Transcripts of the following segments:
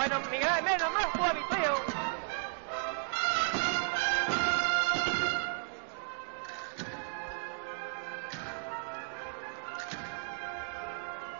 Bueno, Miguel, menos, más suave, tío.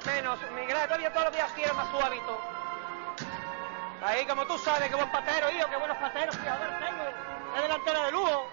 Menos, Miguel, todavía todos los días quiero más suavito. Ahí, como tú sabes, qué buen patero, hijo, qué buenos pateros, fiador tengo. Es delantera de Lugo.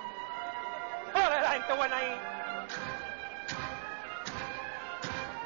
Joder, la gente buena ahí.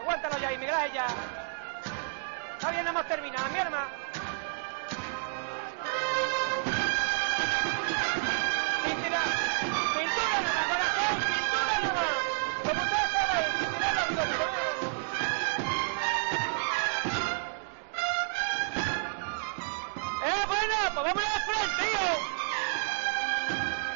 Aguántalo ya Miguel, ya. Está bien, hemos terminado, mi hermano.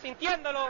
Sintiéndolo.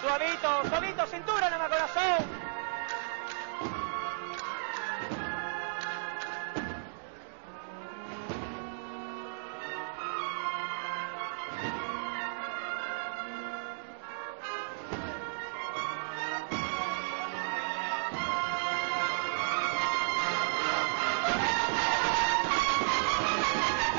Suavito, suavito, cintura, no me corazón.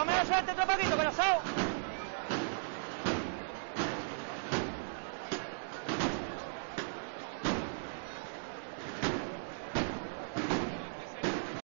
A suerte otro poquito, corazón.